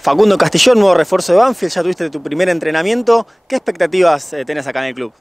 Facundo Castillón, nuevo refuerzo de Banfield, ya tuviste tu primer entrenamiento. ¿Qué expectativas eh, tenés acá en el club?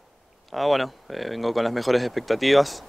Ah, bueno, eh, vengo con las mejores expectativas,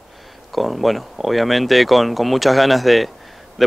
con, bueno, obviamente con, muchas ganas de,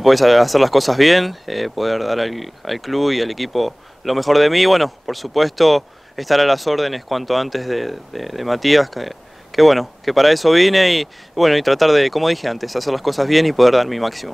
poder hacer las cosas bien, eh, poder dar al, club y al equipo lo mejor de mí. Bueno, por supuesto, estar a las órdenes cuanto antes de, Matías, que, bueno, que para eso vine y, bueno, y tratar de, como dije antes, hacer las cosas bien y poder dar mi máximo.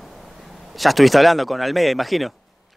Ya estuviste hablando con Almeida, imagino.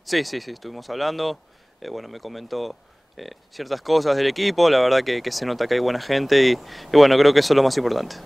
Sí, sí, sí, estuvimos hablando. Eh, bueno, me comentó eh, ciertas cosas del equipo, la verdad que, se nota que hay buena gente y, bueno, creo que eso es lo más importante.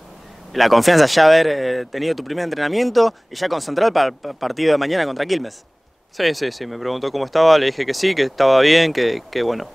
La confianza ya haber eh, tenido tu primer entrenamiento y ya con Central para el partido de mañana contra Quilmes. Sí, sí, sí, me preguntó cómo estaba, le dije que sí, que estaba bien, que, bueno,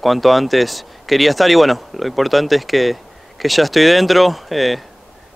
cuanto antes quería estar y bueno, lo importante es que, ya estoy dentro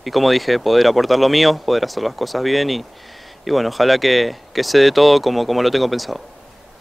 y como dije, poder aportar lo mío, poder hacer las cosas bien y, y bueno, ojalá que, que se dé todo como, como lo tengo pensado.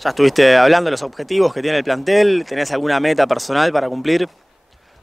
Ya estuviste hablando de los objetivos que tiene el plantel, ¿tenés alguna meta personal para cumplir?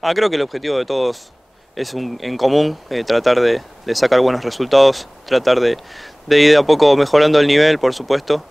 Ah, creo que el objetivo de todos es un, en común, eh, tratar de, sacar buenos resultados, tratar de, ir de a poco mejorando el nivel, por supuesto,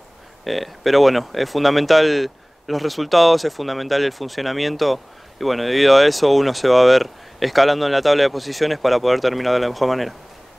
eh, pero bueno, es fundamental los resultados, es fundamental el funcionamiento y bueno, debido a eso uno se va a ver escalando en la tabla de posiciones para poder terminar de la mejor manera.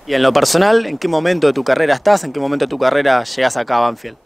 Y en lo personal, ¿en qué momento de tu carrera estás? ¿En qué momento de tu carrera llegas acá a Banfield?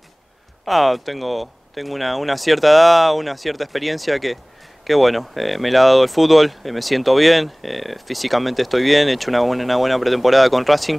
Ah, tengo, tengo una, cierta edad, una cierta experiencia que, que bueno, eh, me la ha dado el fútbol, eh, me siento bien, eh, físicamente estoy bien, he hecho una buena, pretemporada con Racing.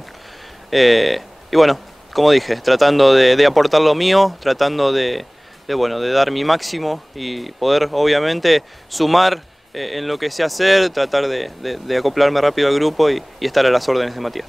y bueno, como dije, tratando de, aportar lo mío, tratando de, bueno, de dar mi máximo y poder obviamente sumar en lo que sé hacer, tratar de, acoplarme rápido al grupo y estar a las órdenes de Matías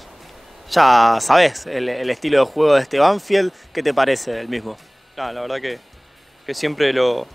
ya sabes el, estilo de juego de este Banfield. ¿Qué te parece el mismo? la verdad que, siempre lo,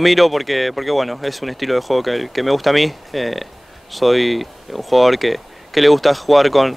miro porque, porque bueno, es un estilo de juego que, me gusta a mí. Eh, soy un jugador que, le gusta jugar con,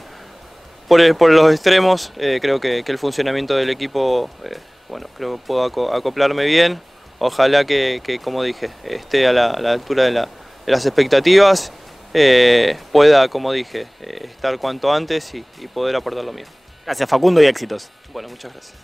por, los extremos. Eh, creo que, el funcionamiento del equipo, eh, bueno, creo puedo acoplarme bien. Ojalá que, como dije, esté a la, altura de, de las expectativas eh, pueda, como dije, eh, estar cuanto antes y, y poder aportar lo mío. Gracias Facundo y éxitos. Bueno, muchas gracias.